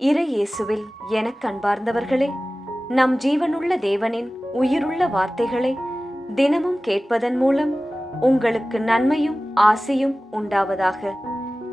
இறை இயேசுவில் எனக் கண்பார்ந்தவர்களே நம் ஜீவனுள்ள தேவனின் உயிருள்ள வார்த்தைகளை தினமும் கேட்பதன் மூலம் உங்களுக்கு நன்மையும் ஆசையும் உண்டாவதாக.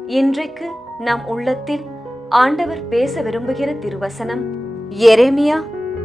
இன்றைக்கு நம் உள்ளத்தில் ஆண்டவர் பேச விரும்புகிற திருவசனம் எரேமியா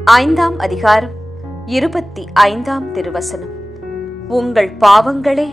ஐந்தாம் அதிகாரம் இருபத்தி ஐந்தாம் திருவசனம். உங்கள் பாவங்களே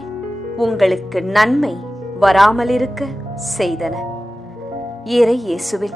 உங்களுக்கு நன்மை வராமலிருக்க செய்தன. இறை இயேசுவில்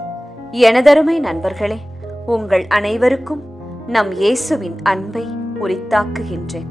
எனதருமை நண்பர்களே உங்கள் அனைவருக்கும் நம் இயேசுவின் அன்பை உரித்தாக்குகின்றேன்.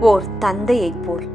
ஓர் தந்தையைப் போல்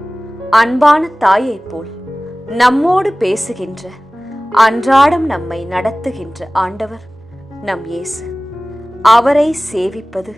அன்பான தாயைப் போல் நம்மோடு பேசுகின்ற அன்றாடம் நம்மை நடத்துகின்ற ஆண்டவர் நம் இயேசு. அவரை சேவிப்பது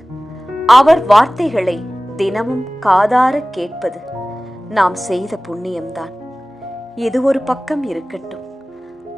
அவர் வார்த்தைகளை தினமும் காதார கேட்பது நாம் செய்த புண்ணியம்தான். இது ஒரு பக்கம் இருக்கட்டும்.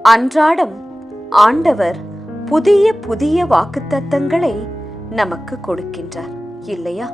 அன்றாடம் ஆண்டவர் புதிய புதிய வாக்குத்தத்தங்களை நமக்கு கொடுக்கின்றார் இல்லையா?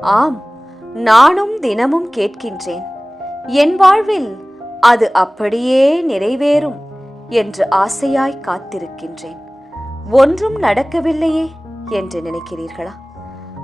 ஆம் நானும் தினமும் கேட்கின்றேன் என் வாழ்வில் அது அப்படியே நிறைவேறும் என்று ஆசையாய் காத்திருக்கின்றேன். ஒன்றும் நடக்கவில்லையே என்று நினைக்கிறீர்களா?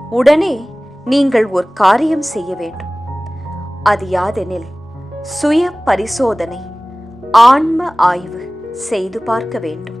உடனே நீங்கள் ஒரு காரியம் செய்ய வேண்டும். அது யாதெனில் சுய பரிசோதனை ஆன்ம ஆய்வு. செய்து பார்க்க வேண்டும்.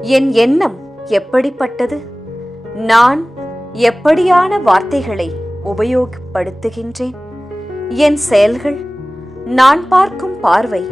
என் எண்ணம் எப்படிப்பட்டது? நான் எப்படியான வார்த்தைகளை உபயோகப்படுத்துகின்றேன்? என் செயல்கள் நான் பார்க்கும் பார்வை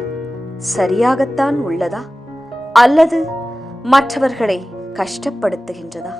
சரியாகத்தான் உள்ளதா? அல்லது மற்றவர்களை கஷ்டப்படுத்துகின்றதா?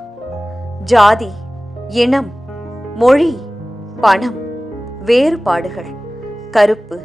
ஜாதி இனம் மொழி பணம் வேறுபாடுகள் கருப்பு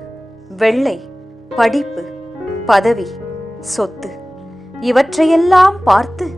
வெள்ளை படிப்பு பதவி சொத்து. இவற்றையெல்லாம் பார்த்து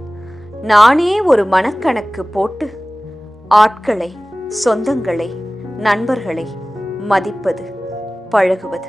நானே ஒரு மனக்கணக்கு போட்டு ஆட்களை சொந்தங்களை நண்பர்களை மதிப்பது பழகுவது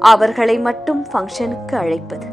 அவர்களை மட்டும் ஃபங்க்ஷனுக்கு அழைப்பது.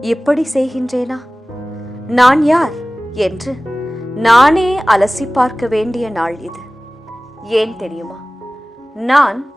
இப்படி செய்கின்றேனா? நான் யார் என்று நானே அலசி பார்க்க வேண்டிய நாள் இது. ஏன் தெரியுமா? நான்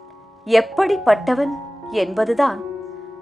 எப்படிப்பட்டவன் என்பதுதான்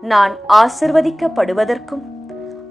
நான் ஆசிர்வதிக்கப்படுவதற்கும்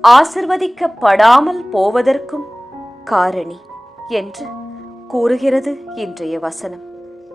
ஆசிர்வதிக்கப்படாமல் போவதற்கும் காரணி என்று கூறுகிறது இன்றைய வசனம்.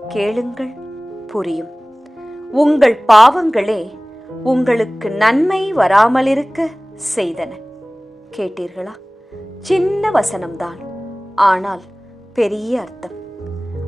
கேளுங்கள் புரியும். உங்கள் பாவங்களே உங்களுக்கு நன்மை வராமலிருக்க செய்தன. கேட்டீர்களா? சின்ன வசனம்தான். ஆனால் பெரிய அர்த்தம்.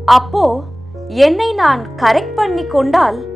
அப்போ என்னை நான் கரெக்ட் பண்ணி கொண்டால்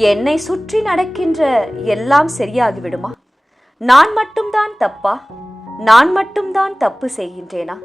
என்னை சுற்றி நடக்கின்ற எல்லாம் சரியாகிவிடுமா? நான் மட்டும்தான் தப்பா? நான் மட்டும்தான் தப்பு செய்கின்றேனா?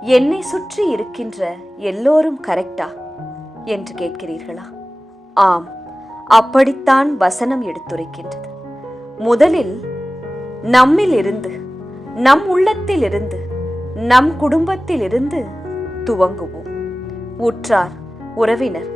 என்னை சுற்றி இருக்கின்ற எல்லோரும் கரெக்டா? என்று கேட்கிறீர்களா? ஆம் அப்படித்தான் வசனம் எடுத்துரைக்கின்றது. முதலில் நம்மில் இருந்து நம் உள்ளத்தில் இருந்து நம் குடும்பத்தில் இருந்து துவங்குவோம். உற்றார் உறவினர்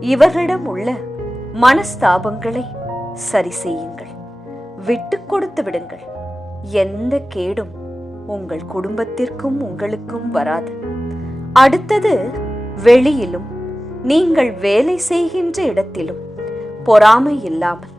இவர்களிடம் உள்ள மனஸ்தாபங்களை சரி செய்யுங்கள். விட்டு கொடுத்து விடுங்கள். எந்த கேடும் உங்கள் குடும்பத்திற்கும் உங்களுக்கும் வராது. அடுத்தது வெளியிலும் நீங்கள் வேலை செய்கின்ற இடத்திலும் பொறாமை இல்லாமல்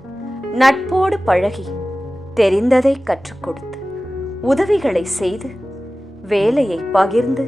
நட்போடு பழகி தெரிந்ததை கற்றுக் கொடுத்து உதவிகளை செய்து வேலையை பகிர்ந்து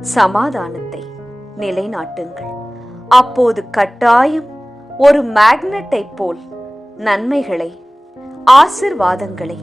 சமாதானத்தை நிலைநாட்டுங்கள். அப்போது கட்டாயம் ஒரு மேக்னட்டை போல் நன்மைகளை ஆசிர்வாதங்களை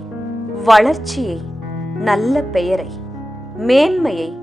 வளர்ச்சியை நல்ல பெயரை மேன்மையை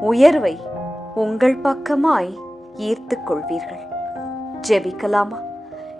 உயர்வை உங்கள் பக்கமாய் ஈர்த்துக் கொள்வீர்கள் ஜெபிக்கலாமா?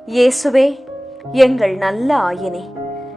இயேசுவே எங்கள் நல்ல ஆயினே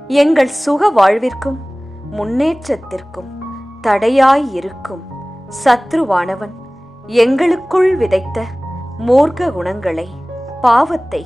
எங்கள் சுக வாழ்விற்கும் முன்னேற்றத்திற்கும் தடையாய் இருக்கும் சத்ருவானவன் எங்களுக்குள் விதைத்த மூர்க்க குணங்களை பாவத்தை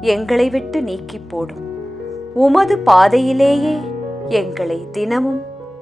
எங்களை விட்டு நீக்கி போடும். உமது பாதையிலேயே எங்களை தினமும்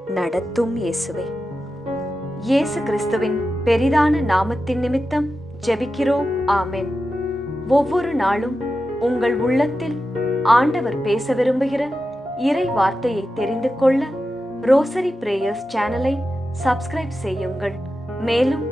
நடத்தும் இயேசுவே. இயேசு கிறிஸ்துவின் பெரிதான நாமத்தின் நிமித்தம் ஜெபிக்கிறோம். ஆமென். ஒவ்வொரு நாளும் உங்கள் உள்ளத்தில் ஆண்டவர் பேச விரும்புகிற இறை வார்த்தையை தெரிந்து கொள்ள ரோசரி பிரேயர்ஸ் சேனலை சப்ஸ்கிரைப் செய்யுங்கள். மேலும்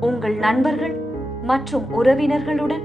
உங்கள் நண்பர்கள் மற்றும் உறவினர்களுடன்